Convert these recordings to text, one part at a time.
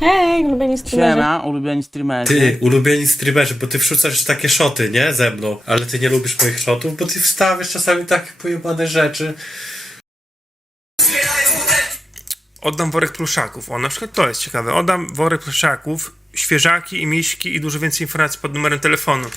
Hej, ulubieni streamerzy. Siema, ulubieni streamerzy. Ty, ulubieni streamerzy, bo ty wrzucasz takie szoty, nie? Ze mną. Ale ty nie lubisz moich szotów, bo ty wstawiasz czasami takie pojebane rzeczy. Oddam worek pluszaków. O, na przykład to jest ciekawe. Oddam worek pluszaków, świeżaki i miśki i dużo więcej informacji pod numerem telefonu.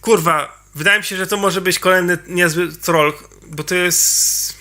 Kurwa, wydaje mi się, że to może być kolejny niezły troll, bo to jest...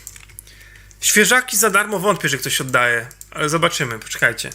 Świeżaki za darmo wątpię, że ktoś oddaje. Ale zobaczymy, poczekajcie.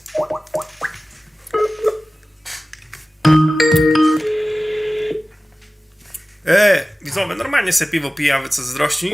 Widzowie, normalnie sobie piwo pijawy, co zazdrości.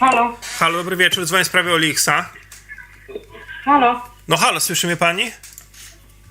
Halo, Halo, dobry wieczór, dzwonię w sprawie Olixa. halo, No halo, słyszy mnie pani?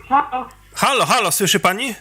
halo. Halo, halo, słyszy pani?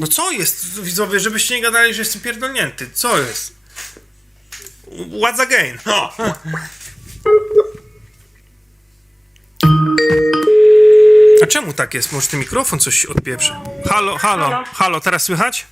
No co jest, widzowie, żebyście nie gadali, że jestem pierdolnięty. Co jest? What's again? O. A czemu tak jest? Może ten mikrofon coś odpieprzy? Halo, halo, Halo. halo, teraz słychać?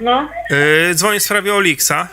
No, Yy, dzwonię w sprawie Olixa.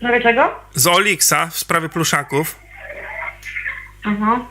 prawie czego? Z Olixa w sprawie pluszaków. Mhm.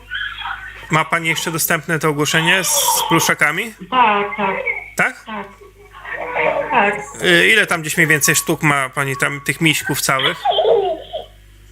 Ma pani jeszcze dostępne to ogłoszenie z pluszakami? Tak, tak, Tak? tak. Tak. Y, Ile tam gdzieś mniej więcej sztuk ma pani tam tych miśków całych?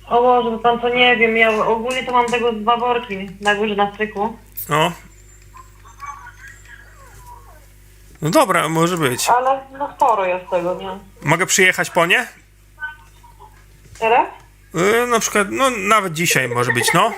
O Boże, pan to nie wiem, ja ogólnie to mam tego z dwa worki na górze na stryku. No. No dobra, może być. Ale no sporo jest tego, nie? Mogę przyjechać po nie? Teraz? Y, na przykład, no nawet dzisiaj może być, no.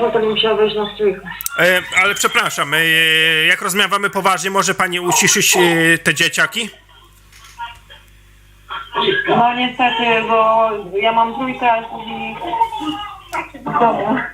No to bym musiała wejść na stryk. E, ale przepraszam, e, jak rozmawiamy poważnie, może pani uciszyć e, te dzieciaki? No niestety, bo ja mam trójkę, później... Dobra.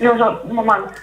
Już, moment.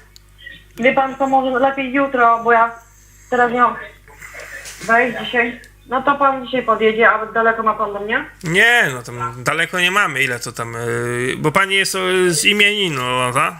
Wie pan co, może lepiej jutro, bo ja teraz nie mam wejść dzisiaj. No to pan dzisiaj podjedzie, a daleko ma pan do mnie? Nie, no tam daleko nie mamy, ile to tam, e, bo pani jest e, z imieninu, tak?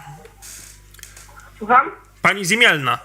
Słucham? Pani z Imielna.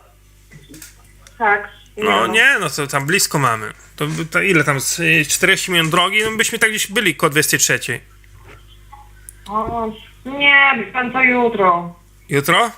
Tak. No nie, no to tam blisko mamy. To, to ile tam, z y, 40 minut drogi, no byśmy tak gdzieś byli koło 23. O, nie, pan co jutro. Jutro?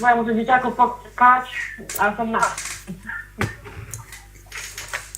Bo ja muszę dzieciaków poczekać, a są na...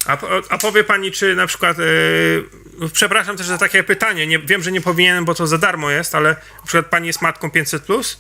A, po- a powie pani, czy na przykład. Yy, przepraszam też za takie pytanie. Nie, wiem, że nie powinienem, bo to za darmo jest, ale na przykład pani jest matką 500? Plus?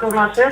To znaczy?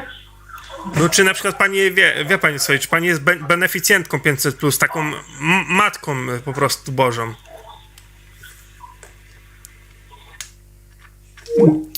No, czy na przykład pani wie, wie pani sobie, czy pani jest be, beneficjentką 500, plus, taką m- matką y, po prostu Bożą?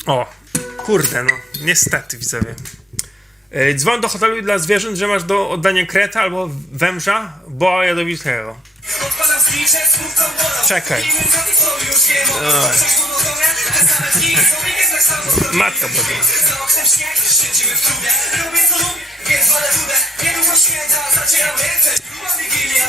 O, kurde, no, niestety widzowie. Yy, Dzwoń do hotelu dla zwierząt, że masz do oddania kreta albo węża, boa jadowitego. Czekaj. Matka Boża.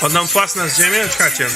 Oddam plac na ziemię? Czekajcie.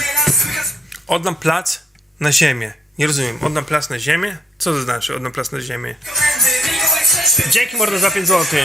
Oddam plac na ziemię. Nie rozumiem. Oddam plac na ziemię? Co to znaczy oddam plac na ziemię? Dzięki mordo za 5 zł.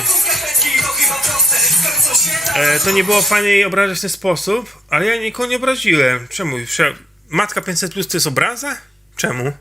E, to nie było fajnie jej obrażać w ten sposób, ale ja nikogo nie obraziłem. Czemu? Matka 500 plus to jest obraza? Czemu?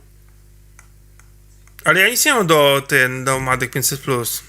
Ale ja nic nie mam do, ten, do Madek 500 plus.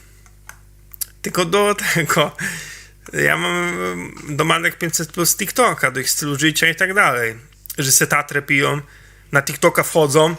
Tylko do tego. Ja mam do Madek 500 plus TikToka, do ich stylu życia i tak dalej. Że se tatrę piją, na TikToka wchodzą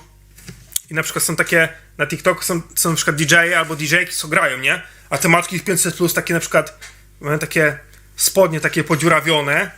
i na przykład są takie, na TikToku są, są na przykład DJ albo DJ-ki, co grają, nie? A te matki 500 plus takie na przykład mają takie spodnie takie podziurawione,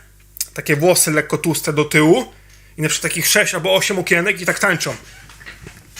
takie włosy lekko tłuste do tyłu i na przykład takich 6 albo 8 okienek i tak tańczą.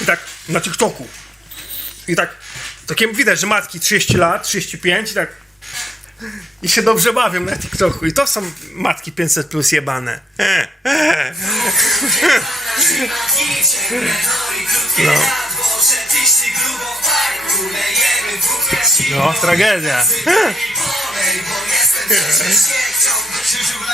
I tak na TikToku. I tak, takie widać, że matki 30 lat, 35 i tak i się dobrze bawią na TikToku. I to są matki 500 plus jebane. E, e. No. No, tragedia.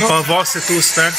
No, włosy tłuste.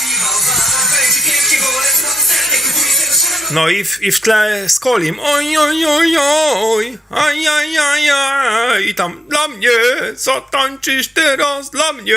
No i w, i w tle z Kolim. Oj, oj, oj, oj, aj, aj, aj, aj. I tam dla mnie, co tańczysz teraz dla mnie?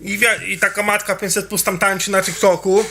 I, I taka matka 500 plus tam tańczy na TikToku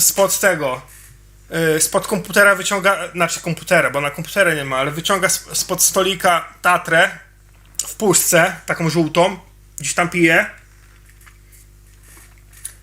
spod tego. y, Spod komputera wyciąga, znaczy komputera, bo na komputerze nie ma, ale wyciąga sp- spod stolika tatrę w puszce, taką żółtą, gdzieś tam pije.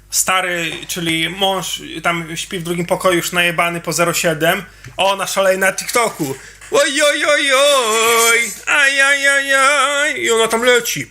Stary, czyli mąż tam śpi w drugim pokoju już najebany po 07, a ona szaleje na TikToku. Oj, oj, oj, oj, aj, aj, aj, aj, i ona tam leci.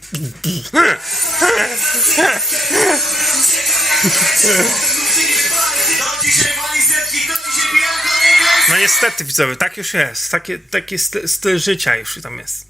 Niestety widzowie, tak już jest. Takie, taki styl, styl życia już tam jest.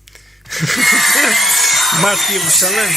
Matki wysiane.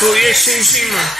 Tu jesień, zima.